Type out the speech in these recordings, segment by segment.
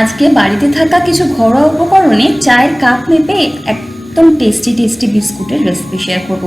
আজকে বাড়িতে থাকা কিছু ঘরোয়া উপকরণে চায়ের কাপ মেপে একদম টেস্টি টেস্টি বিস্কুটের রেসিপি শেয়ার করব।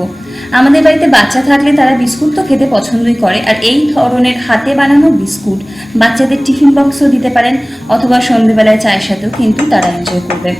আমাদের বাড়িতে বাচ্চা থাকলে তারা বিস্কুট তো খেতে পছন্দই করে। আর এই ধরনের হাতে বানানো বিস্কুট বাচ্চাদের টিফিন বক্সও দিতে পারেন, অথবা সন্ধেবেলায় চায়ের সাথেও কিন্তু তারা এনজয় করবে।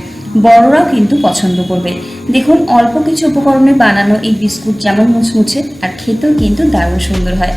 বড়রাও কিন্তু পছন্দ করবে। দেখুন, অল্প কিছু উপকরণে বানানো এই বিস্কুট যেমন মুচমুচে, আর খেতেও কিন্তু দারুণ সুন্দর হয়।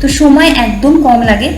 তো সময় একদম কম লাগে।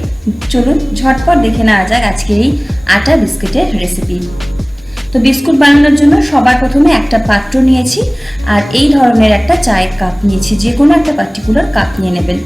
চলুন ঝটপট দেখে নেওয়া যাক আজকে এই আটা বিস্কুটের রেসিপি তো বিস্কুট বানানোর জন্য সবার প্রথমে একটা পাত্র নিয়েছি আর এই ধরনের একটা চায়ের কাপ নিয়েছি, যে কোনো একটা পার্টিকুলার কাপ নিয়ে নেবেন।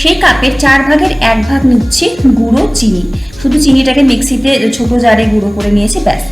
সেই কাপের চার ভাগের এক ভাগ নিচ্ছি গুঁড়ো চিনি। শুধু চিনিটাকে মিক্সিতে ছোট জারে গুঁড়ো করে নিয়েছি, ব্যাস।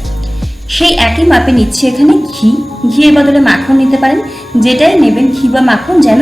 সেই একই মাপে নিচ্ছি এখানে ঘি। ঘিয়ের বদলে মাখন নিতে পারেন, যেটাই নেবেন, ঘি বা মাখন যেন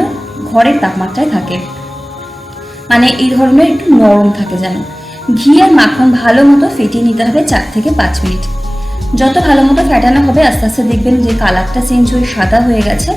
ঘরের তাপমাত্রায় থাকে। মানে এই ধরনের একটু নরম থাকে যেন। ঘি আর মাখন ভালো মতো ফেটিয়ে নিতে হবে চার থেকে পাঁচ মিনিট। যত ভালো মতো ফেটানো হবে, আস্তে আস্তে দেখবেন যে কালারটা চেঞ্জ হয়ে সাদা হয়ে গেছে,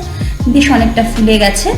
বেশ অনেকটা ফুলে গেছে,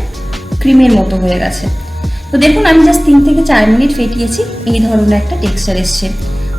ক্রিমের মতো হয়ে গেছে। তো দেখুন, আমি জাস্ট তিন থেকে চার মিনিট ফেটিয়েছি, এই ধরনের একটা টেক্সচার এসছে।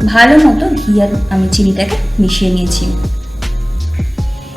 ভালো মতো ঘি আর আমি চিনিটাকে মিশিয়ে নিয়েছি।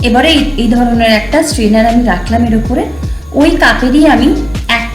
এবারে এই- ধরনের একটা স্ট্রেনার আমি রাখলাম এর উপরে। ওই কাপেরই আমি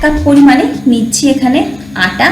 কাপ পরিমাণে নিচ্ছি এখানে আটা।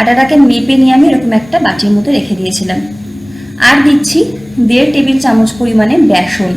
আটাটাকে মেপে নিয়ে আমি এরকম একটা বাটির মতো রেখে দিয়েছিলাম। আর দিচ্ছি দেড় টেবিল চামচ পরিমাণে বেসন।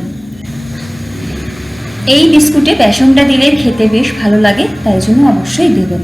এই বিস্কুটে বেসনটা দিলে খেতে বেশ ভালো লাগে, তাই জন্য অবশ্যই দেবেন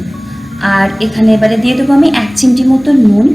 আর এখানে এবারে দিয়ে দেবো আমি এক চিমটি মতো নুন।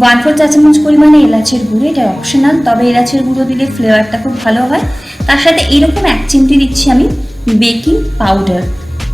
ওয়ান ফোর চা চামচ পরিমাণে এলাচের গুঁড়ো, এটা অপশনাল, তবে এলাচের গুঁড়ো দিলে ফ্লেভারটা খুব ভালো হয়। তার সাথে এরকম এক চিমটি দিচ্ছি আমি বেকিং পাউডার।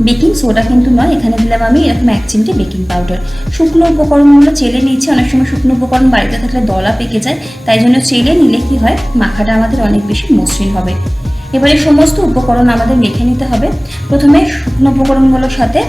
বেকিং সোডা কিন্তু নয়, এখানে দিলাম আমি এরকম এক চিমটি বেকিং পাউডার। শুকনো উপকরণগুলো চেলে নিয়েছি, অনেক সময় শুকনো উপকরণ বাড়িতে থাকলে দলা পেকে যায়, তাই জন্য চেলে নিলে কি হয়, মাখাটা আমাদের অনেক বেশি মসৃণ হবে। এবারে সমস্ত উপকরণ আমাদের মেখে নিতে হবে। প্রথমে শুকনো উপকরণগুলোর সাথে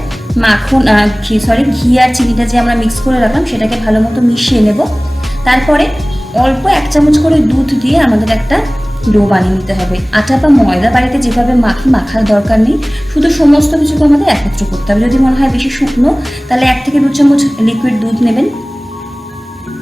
মাখন ঘি সরি ঘি আর চিনিটা যে আমরা মিক্স করে রাখলাম, সেটাকে ভালো মতো মিশিয়ে নেব। তারপরে অল্প এক চামচ করে দুধ দিয়ে আমাদের একটা ডো বানিয়ে নিতে হবে। আটা বা ময়দা বাড়িতে যেভাবে মাখি মাখার দরকার নেই, শুধু সমস্ত কিছুকে আমাদের একত্র করতে হবে। যদি মনে হয় বেশি শুকনো, তাহলে এক থেকে দু চামচ লিকুইড দুধ নেবেন।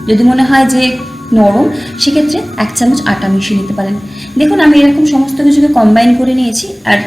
যদি মনে হয় যে নরম, সেক্ষেত্রে এক চামচ আটা মিশিয়ে নিতে পারেন। দেখুন, আমি এরকম সমস্ত কিছুকে কম্বাইন করে নিয়েছি, আর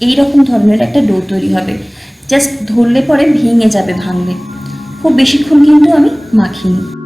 এই রকম ধরনের একটা ডো তৈরি হবে। জাস্ট ধরলে পরে ভেঙে যাবে ভাঙলে। খুব বেশিক্ষণ কিন্তু আমি মাখিনি।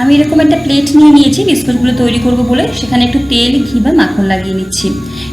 আমি এরকম একটা প্লেট নিয়ে নিয়েছি, বিস্কুটগুলো তৈরি করব বলে। সেখানে একটু তেল, ঘি বা মাখন লাগিয়ে নিচ্ছি।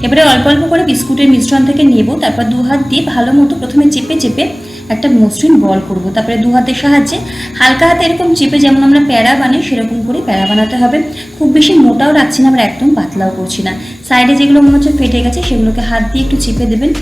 এবারে অল্প অল্প করে বিস্কুটের মিশ্রণ থেকে নেব, তারপর দু হাত দিয়ে ভালো মতো প্রথমে চেপে চেপে একটা মসৃণ বল করব। তারপরে দু হাতের সাহায্যে হালকা হাতে এরকম চেপে যেমন আমরা প্যারা বানাই, সেরকম করে প্যারা বানাতে হবে। খুব বেশি মোটাও রাখছি না, আবার একদম পাতলাও করছি না। সাইডে যেগুলো মনে হচ্ছে ফেটে গেছে, সেগুলোকে হাত দিয়ে একটু চেপে দেবেন।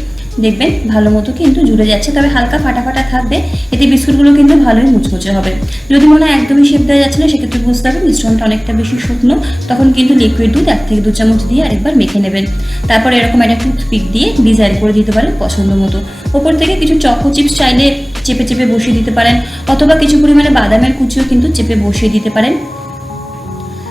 দেখবেন, ভালো মতো কিন্তু জুড়ে যাচ্ছে। তবে হালকা ফাটা ফাটা থাকবে। এতে বিস্কুটগুলো কিন্তু ভালোই মুচমুচে হবে। যদি মনে হয় একদমই শেপ দেওয়া যাচ্ছে না, সেক্ষেত্রে বুঝতে হবে মিশ্রণটা অনেকটা বেশি শুকনো। তখন কিন্তু লিকুইড দুধ এক থেকে দু চামচ দিয়ে আরেকবার মেখে নেবেন। তারপর এরকম একটা টুথপিক দিয়ে ডিজাইন করে দিতে পারেন পছন্দ মতো। ওপর থেকে কিছু চকো চিপস চাইলে চেপে চেপে বসিয়ে দিতে পারেন, অথবা কিছু পরিমাণে বাদামের কুচিও কিন্তু চেপে বসিয়ে দিতে পারেন।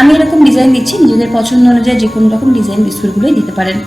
আমি এরকম ডিজাইন দিচ্ছি, নিজেদের পছন্দ অনুযায়ী যে কোনো রকম ডিজাইন বিস্কুটগুলোই দিতে পারেন।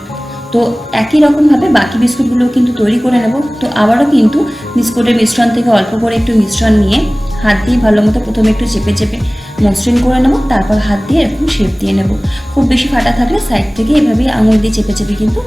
তো একই রকমভাবে বাকি বিস্কুটগুলো কিন্তু তৈরি করে নেব। তো আবারও কিন্তু বিস্কুটের মিশ্রণ থেকে অল্প করে একটু মিশ্রণ নিয়ে হাত দিয়ে ভালো মতো প্রথমে একটু চেপে চেপে মসৃণ করে নেব, তারপর হাত দিয়ে এরকম শেপ দিয়ে নেব। খুব বেশি ফাটা থাকলে সাইড থেকে এভাবেই আঙুল দিয়ে চেপে চেপে কিন্তু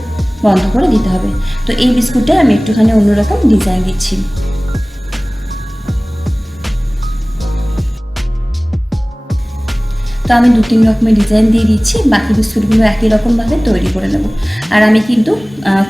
বন্ধ করে দিতে হবে। তো এই বিস্কুটটা আমি একটুখানি অন্যরকম ডিজাইন দিচ্ছি। তো আমি দু, তিন রকমের ডিজাইন দিয়ে দিচ্ছি, বাকি বিস্কুটগুলো একই রকমভাবে তৈরি করে নেব। আর আমি কিন্তু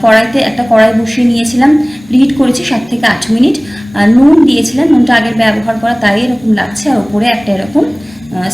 কড়াইতে একটা কড়াই বসিয়ে নিয়েছিলাম প্রিহিট করেছি সাত থেকে আট মিনিট। আর নুন দিয়েছিলাম, নুনটা আগের ব্যবহার করা তাই এরকম লাগছে, আর ওপরে একটা এরকম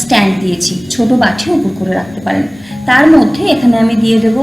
স্ট্যান্ড দিয়েছি, ছোট বাটি উপর করে রাখতে পারেন। তার মধ্যে এখানে আমি দিয়ে দেবো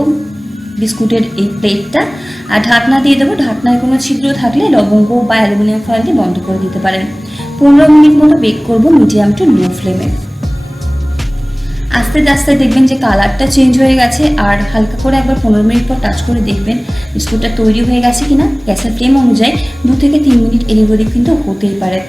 বিস্কুটের এই প্লেটটা আর ঢাকনা দিয়ে দেবো, ঢাকনায় কোনো ছিদ্র থাকলে লবঙ্গ বা অ্যালুমিনিয়াম ফয়েল দিয়ে বন্ধ করে দিতে পারেন। পনেরো মিনিট মতো বেক করব মিডিয়াম টু লো ফ্লেমে আস্তে আস্তে দেখবেন যে কালারটা চেঞ্জ হয়ে গেছে, আর হালকা করে একবার পনেরো মিনিট পর টাচ করে দেখবেন বিস্কুটটা তৈরি হয়ে গেছে কিনা। গ্যাসের ফ্লেম অনুযায়ী দু থেকে তিন মিনিট এদিক ওদিক কিন্তু হতেই পারে।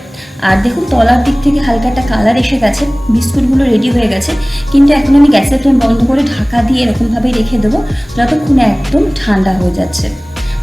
আর দেখুন, তলার দিক থেকে হালকা একটা কালার এসে গেছে, বিস্কুটগুলো রেডি হয়ে গেছে। কিন্তু এখন আমি গ্যাসের ফ্লেম বন্ধ করে ঢাকা দিয়ে এরকমভাবেই রেখে দেবো, যতক্ষণে একদম ঠান্ডা হয়ে যাচ্ছে।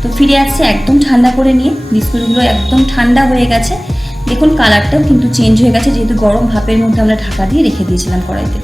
তো ফিরে আসছে একদম ঠান্ডা করে নিয়ে, বিস্কুটগুলো একদম ঠান্ডা হয়ে গেছে। দেখুন কালারটাও কিন্তু চেঞ্জ হয়ে গেছে, যেহেতু গরম ভাপের মধ্যে আমরা ঢাকা দিয়ে রেখে দিয়েছিলাম কড়াইতে।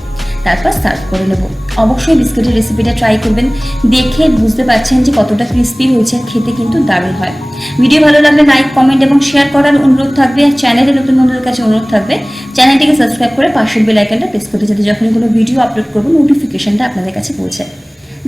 তারপর সার্ভ করে নেব। অবশ্যই বিস্কুটের রেসিপিটা ট্রাই করবেন। দেখে বুঝতে পারছেন যে কতটা ক্রিস্পি হয়েছে, খেতে কিন্তু দারুণ হয়। ভিডিও ভালো লাগলে লাইক কমেন্ট এবং শেয়ার করার অনুরোধ থাকবে। আর চ্যানেলে নতুন বন্ধুদের কাছে অনুরোধ থাকবে চ্যানেলটিকে সাবস্ক্রাইব করে পাশের বেল আইকনটা প্রেস করতে যাতে যখনই কোনো ভিডিও আপলোড করব নোটিফিকেশনটা আপনাদের কাছে পৌঁছে।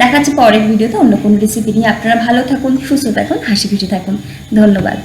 দেখাচ্ছে পরের ভিডিওতে অন্য কোনো রেসিপি নিয়ে। আপনারা ভালো থাকুন, সুস্থ থাকুন, হাসি খুশি থাকুন। ধন্যবাদ।